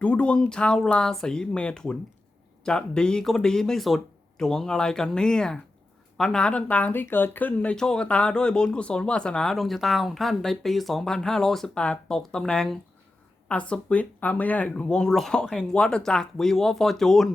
ดูดวงชาวราศีเมถุน จะดีก็ดีไม่สุดดวงอะไรกันเนี่ย ปัญหาต่างๆที่เกิดขึ้นในโชคชะตาด้วยบุญกุศลวาสนาดวงชะตาของท่านในปี 2518 ตกตำแหน่งอัศวินอะไม่ใช่วงล้อแห่งวัฏจักรวีวอฟอร์จูน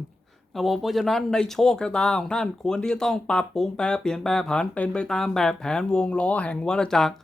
นะผมเพราะฉะนั้นในโชคชะตาของท่านควรที่จะต้องปรับปรุงแปลเปลี่ยนแปลผันเป็นไปตามแบบแผนวงล้อแห่งวัฏจักร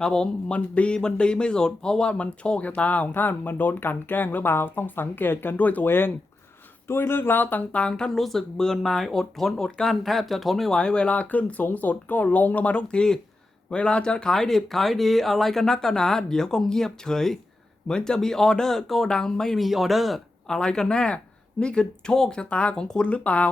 นะผมมันดีมันดีไม่สุด เพราะว่ามันโชคชะตาของท่านมันโดนกันแกล้งหรือเปล่าต้องสังเกตกันด้วยตัวเอง ด้วยเรื่องราวต่างๆ ท่านรู้สึกเบื่อหน่ายอดทนอดกั้นแทบจะทนไม่ไหวเวลาขึ้นสูงสุดก็ลงลงมาทุกที เวลาจะขายดิบขายดีอะไรกันนักกันหนาเดี๋ยวก็เงียบเฉย เหมือนจะมีออเดอร์ก็ดังไม่มีออเดอร์ อะไรกันแน่ นี่คือโชคชะตาของคุณหรือเปล่า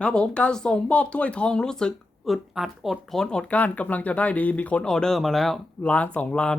นะผมการส่งมอบถ้วยทองรู้สึก อึดอัดอดทนอดกลั้นกำลังจะได้ดี มีคนออเดอร์มาแล้ว ล้านสองล้าน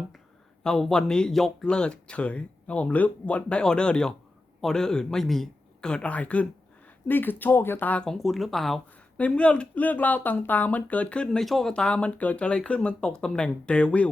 นะผมวันนี้ยกเลิกเฉยนะผมหรือวันได้ออเดอร์เดียวออเดอร์อื่นไม่มีเกิดอะไรขึ้น นี่คือโชคชะตาของคุณหรือเปล่า ในเมื่อเรื่องราวต่างๆ มันเกิดขึ้นในโชคชะตามันเกิดอะไรขึ้นมันตกตำแหน่งเดวิล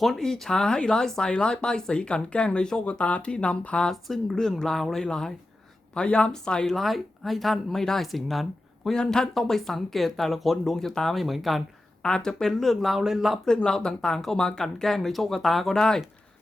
คนอิจฉาให้ร้ายใส่ร้ายป้ายสีกันแกล้งในโชคชะตาที่นำพาซึ่งเรื่องราวร้ายๆ พยายามใส่ร้ายให้ท่านไม่ได้สิ่งนั้น ราะฉะนั้นท่านต้องไปสังเกตแต่ละคนดวงชะตาไม่เหมือนกัน อาจจะเป็นเรื่องราวเล่นลับเรื่องราวต่างๆ เข้ามากันแกล้งในโชคชะตาก็ได้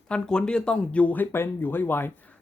ท่านควรที่จะต้องอยู่ให้เป็นอยู่ให้ไว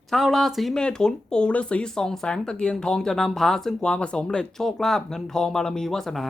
ชาวราศีเมถุนปู่ฤาษีส่องแสงตะเกียงทองจะนำพาซึ่งความผสมเร็จโชคลาภเงินทองบารมีวาสนา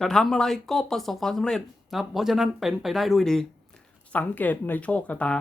จะทำอะไรก็ประสบความสำเร็จนะเพราะฉะนั้นเป็นไปได้ด้วยดี สังเกตในโชคชะตา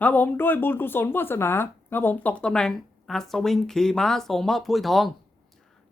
นะผมด้วยบุญกุศลวาสนานะผมตกตำแหน่งอัศวินขี่ม้าส่งมอบถ้วยทอง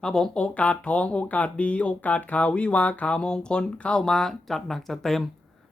ครับผมโอกาสทองโอกาสดี โอกาสข่าววิวาข่าวมงคลเข้ามาจัดหนักจัดเต็ม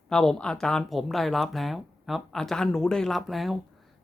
นะครับผมอาจารย์ผมได้รับแล้วนะครับ อาจารย์หนูได้รับแล้ว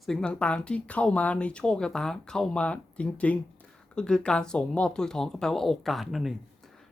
สิ่งต่างๆที่เข้ามาในโชคชะตาเข้ามาจริง ๆ ก็คือการส่งมอบถ้วยทองก็แปลว่าโอกาสนั่นเอง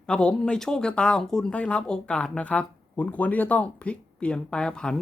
นะครับผมในโชคชะตาของคุณได้รับโอกาสนะครับ คุณควรที่จะต้องพลิกเปลี่ยนแปลผัน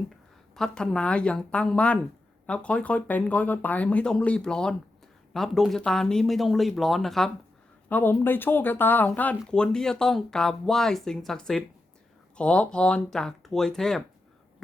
พัฒนาอย่างตั้งมั่นนะครับค่อยๆเป็นค่อยๆไปไม่ต้องรีบร้อนนะครับดวงชะตานี้ไม่ต้องรีบร้อนนะครับ นะครับผมในโชคชะตาของท่านควรที่จะต้องกราบไหว้สิ่งศักดิ์สิทธิ์ ขอพรจากทวยเทพ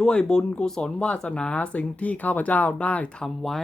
ด้วยบุญกุศลวาสนาสิ่งที่ข้าพเจ้าได้ทำไว้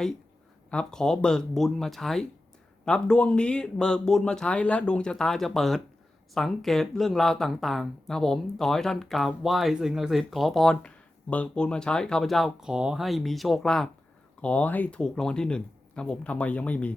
นะครับขอเบิกบุญมาใช้นะครับดวงนี้เบิกบุญมาใช้และดวงชะตาจะเปิด สังเกตเรื่องราวต่างๆ นะครับผมต่อให้ท่านกราบไหว้สิ่งศักดิ์สิทธิ์ขอพรเบิกบุญมาใช้ข้าพเจ้าขอให้มีโชคลาภขอให้ถูกรางวัลที่หนึ่งนะครับผมทำไมยังไม่มี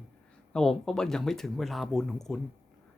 นะครับผมก็มันยังไม่ถึงเวลาบุญของคุณ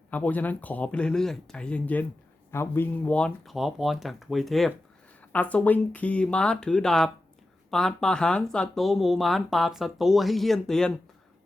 นะครับเพราะฉะนั้นขอไปเรื่อยๆ ใจเย็นๆนะวิงวอนขอพรจากทวยเทพ อัศวินขี่ม้าถือดาบ ปาดประหารศัตรูหมู่มารปราบศัตรูให้เฮี้ยนเตียน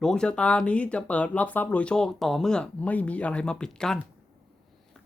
ดวงชะตานี้จะเปิดรับทรัพย์รวยโชคต่อเมื่อไม่มีอะไรมาปิดกั้น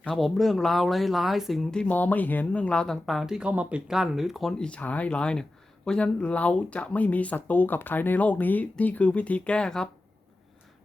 นะครับผมเรื่องราวร้ายๆสิ่งที่มองไม่เห็นเรื่องราวต่างๆ ที่เข้ามาปิดกั้น หรือคนอิจฉาให้ร้ายเนี่ย เพราะฉะนั้นเราจะไม่มีศัตรูกับใครในโลกนี้นี่คือวิธีแก้ครับ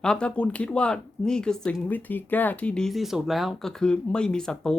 นะครับถ้าคุณคิดว่านี่คือสิ่งวิธีแก้ที่ดีที่สุดแล้วก็คือไม่มีศัตรู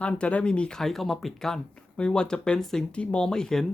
ท่านจะได้ไม่มีใครเข้ามาปิดกั้นไม่ว่าจะเป็นสิ่งที่มองไม่เห็น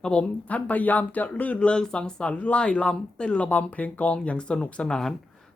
นะผมท่านพยายามจะลื่นเริงสังสรรค์ไล่ลำเต้นระบำเพลงกองอย่างสนุกสนาน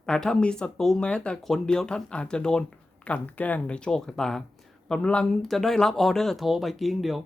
แต่ถ้ามีศัตรูแม้แต่คนเดียวท่านอาจจะโดนกันแกล้งในโชคชะตากำลังจะได้รับออเดอร์โทรไปกิ้งเดียว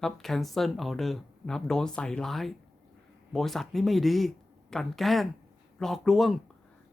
ครับ cancel order นะครับโดนใส่ร้าย บริษัทนี้ไม่ดี กันแกล้ง หลอกลวง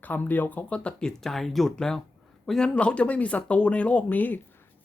คำเดียวเขาก็ตะกิดใจหยุดแล้ว เพราะฉะนั้นเราจะไม่มีศัตรูในโลกนี้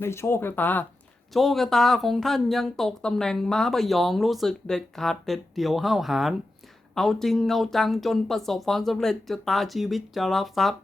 ในโชคชะตา โชคชะตาของท่านยังตกตำแหน่งม้าประยองรู้สึกเด็ดขาดเด็ดเดี่ยวห้าวหาญเอาจริงเอาจังจนประสบความสำเร็จจะตาชีวิตจะรับทรัพย์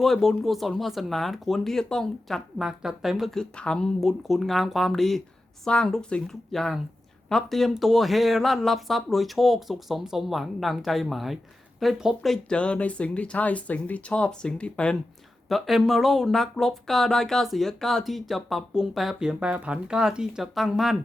ด้วยบุญกุศลวาสนาควรที่จะต้องจัดหนักจัดเต็มก็คือทำบุญคุณงามความดี สร้างทุกสิ่งทุกอย่างรับเตรียมตัวเฮลั่นรับทรัพย์รวยโชคสุขสมสมหวังดังใจหมาย ได้พบได้เจอในสิ่งที่ใช่สิ่งที่ชอบสิ่งที่เป็น The Emerald นักรบกล้าได้กล้าเสียกล้าที่จะปรับปรุงแปลเปลี่ยนแปลผันกล้าที่จะตั้งมั่น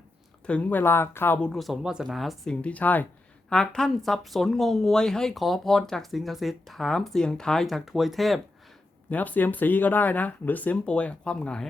ถึงเวลาข่าวบุญกุศลวาสนาสิ่งที่ใช่ หากท่านสับสนงงงวยให้ขอพรจากสิ่งศักดิ์สิทธิ์ถามเสียงทายจากทวยเทพนะครับเสียมสีก็ได้นะ หรือเสียมโปรยความหงาย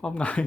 ความหงาย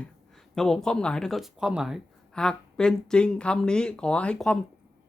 นะผมความหงายนั่นก็ความหงาย หากเป็นจริงคำนี้ขอให้ความ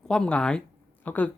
ความหงาย ก็คือ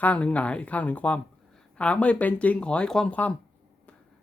ข้างหนึ่งหงายอีกข้างหนึ่งความหากไม่เป็นจริงขอให้ความความ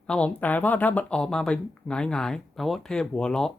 ครับผมแต่ว่าถ้ามันออกมาเป็นหงายหงายแปลว่าเทพหัวเราะ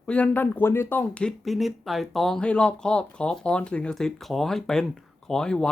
เพราะฉะนั้นท่านควรที่ต้องคิดพินิจไต่ตองให้รอบคอบ ขอพรสิ่งศักดิ์สิทธิ์ขอให้เป็น ขอให้ไว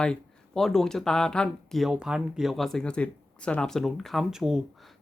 เพราะราะดวงชะตาท่านเกี่ยวพันเกี่ยวกับสิ่งศักดิ์สิทธิ์สนับสนุนค้ำชู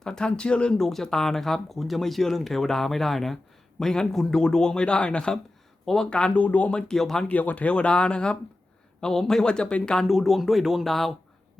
ถ้าท่านเชื่อเรื่องดวงชะตานะครับ คุณจะไม่เชื่อเรื่องเทวดาไม่ได้นะ ไม่งั้นคุณดูดวงไม่ได้นะครับ เพราะว่าการดูดวงมันเกี่ยวพันเกี่ยวกับเทวดานะครับ ครับผมไม่ว่าจะเป็นการดูดวงด้วยดวงดาว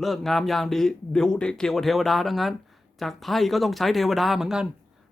เลิกงามยามดีดูเกี่ยวกับเทวดาทั้งนั้น จากไพ่ก็ต้องใช้เทวดาเหมือนกัน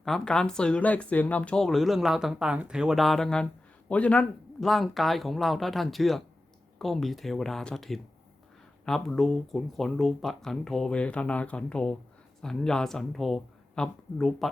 นะครับการสื่อเลขเสียงนำโชคหรือเรื่องราวต่างๆ เทวดาทั้งนั้น เพราะฉะนั้นร่างกายของเราถ้าท่านเชื่อ ก็มีเทวดาสถิตครับดูขุนขนดูปขันโทเวทนาขันโท สัญญาสันโทครับรูปะ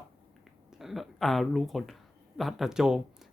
อ่ารูขนดัตตะโจ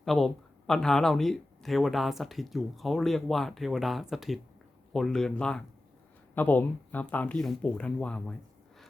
ครับผมปัญหาเหล่านี้ เทวดาสถิตอยู่เขาเรียกว่าเทวดาสถิตบนเรือนล่างครับผมนะตามที่หลวงปู่ท่านว่าไว้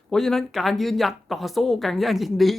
เพราะฉะนั้นการยืนหยัดต่อสู้แข่งแย่งจริงดี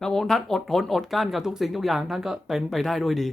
นะผมท่านอดทนอดกลั้นกับทุกสิ่งทุกอย่างท่านก็เป็นไปได้ด้วยดี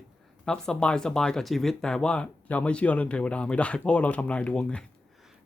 ครับสบายสบายกับชีวิต แต่ว่าอย่าไม่เชื่อเรื่องเทวดาไม่ได้ เพราะว่าเราทำนายดวงไง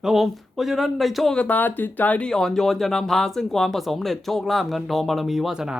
ครับผมเพราะฉะนั้นในโชคชะตาจิตใจที่อ่อนโยนจะนำพาซึ่งความประสมเร็จโชคลาภเงินทองบารมีวาสนา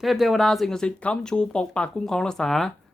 เทพเทวดาสิ่งศักดิ์สิทธิ์ค้ำชูปกปักคุ้มครองรักษา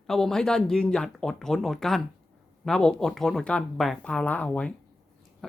นะครับผมให้ท่านยืนหยัดอดทนอดกั้นนะครับผมอดทนอดกั้นแบกภาระเอาไว้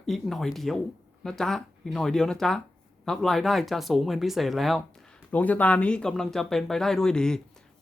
อีกหน่อยเดียวนะจ๊ะอีกหน่อยเดียวนะจ๊ะครับรายได้จะสูงเป็นพิเศษแล้วดวงชะตานี้กำลังจะเป็นไปได้ด้วยดี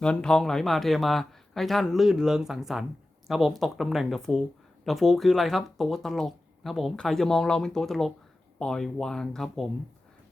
เงินทองไหลมาเทมาให้ท่านลื่นเริงสังสรรค์ครับผมตกตำแหน่งเดอะฟูเดอะฟูคืออะไรครับ ตัวตลกครับผมใครจะมองเราเป็นตัวตลกปล่อยวางครับผม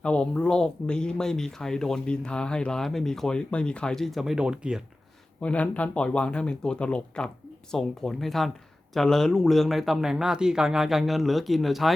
ครับผมโลกนี้ไม่มีใครโดนดินทาให้ร้ายไม่มีใครไม่มีใครที่จะไม่โดนเกลียด ราะฉะนั้นท่านปล่อยวางท่านเป็นตัวตลกกับส่งผลให้ท่านจเจริญรุ่งเรืองในตำแหน่งหน้าที่การงานการเงินเหลือกินเหลือใช้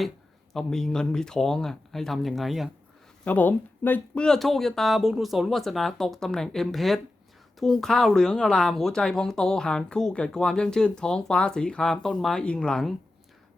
เอามีเงินมีทองอะให้ทำยังไงอะครับผมในเมื่อโชคชะตาบุญกุศลวาสนาตกตำแหน่งเอ็มเพสทุ่งข้าวเหลืองอาราม หัวใจพองโตหานคู่แก่ความยั่งชื่นท้องฟ้าสีครามต้นไม้อิงหลัง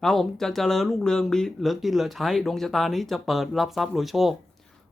ครับผมจะเจริญรุ่งเรืองมีเหลือกินเหลือใช้ดวงชะตานี้จะเปิดรับทรัพย์รวยโชค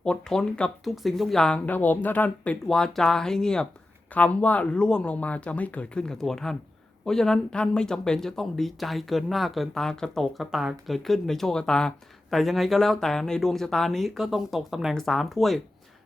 อดทนกับทุกสิ่งทุกอย่างนะผมถ้าท่านปิดวาจาให้เงียบ คำว่าล่วงลงมาจะไม่เกิดขึ้นกับตัวท่าน เพราะฉะนั้นท่านไม่จำเป็นจะต้องดีใจเกินหน้าเกินตากระตกกระตาเกิดขึ้นในโชคชะตา แต่ยังไงก็แล้วแต่ในดวงชะตานี้ก็ต้องตกตำแหน่งสามถ้วย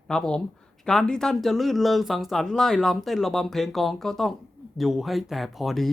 นะผมการที่ท่านจะลื่นเริงสังสรรค์ไล่ลำเต้นระบำเพลงกองก็ต้องอยู่ให้แต่พอดี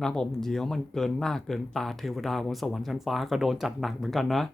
นะผมเดี๋ยวมันเกินหน้าเกินตาเทวดาบนสวรรค์ชั้นฟ้าก็โดนจัดหนักเหมือนกันนะ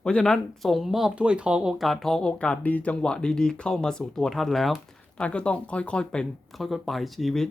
เพราะฉะนั้นส่งมอบถ้วยทองโอกาสทองโอกาสดีจังหวะดีๆ เข้ามาสู่ตัวท่านแล้ว ท่านก็ต้องค่อยๆเป็น ค่อยๆไปชีวิต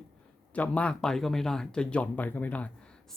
จะมากไปก็ไม่ได้ จะหย่อนไปก็ไม่ได้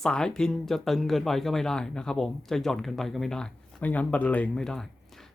สายพินจะตึงเกินไปก็ไม่ได้นะครับผมจะหย่อนเกินไปก็ไม่ได้ ไม่งั้นบรรเลงไม่ได้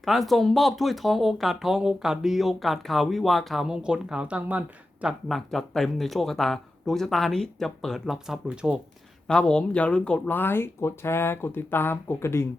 การส่งมอบถ้วยทองโอกาสทองโอกาสดีโอกาสข่าววิวาข่าวมงคลข่าวตั้งมั่น จัดหนักจัดเต็มในโชคตาดวงชะตานี้จะเปิดรับทรัพย์โดยโชคนะครับผมอย่าลืมกดไลค์กดแชร์กดติดตามกดกระดิ่ง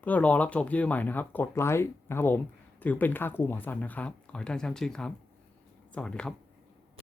เพื่อรอรับชมคลิปใหม่นะครับ กดไลค์นะครับผมถือเป็นค่าครูหมอสันนะครับ ขอให้ท่านชมป์ชื่นครับ สวัสดีครับ